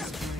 Killing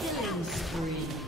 Killing spree.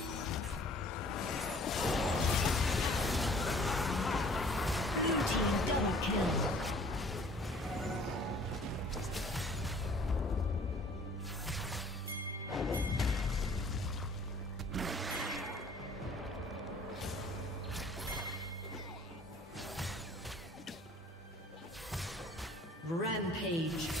Rampage.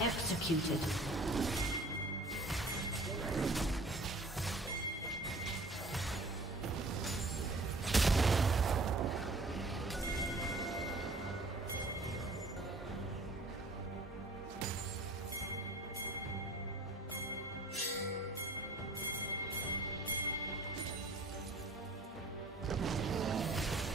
Executed.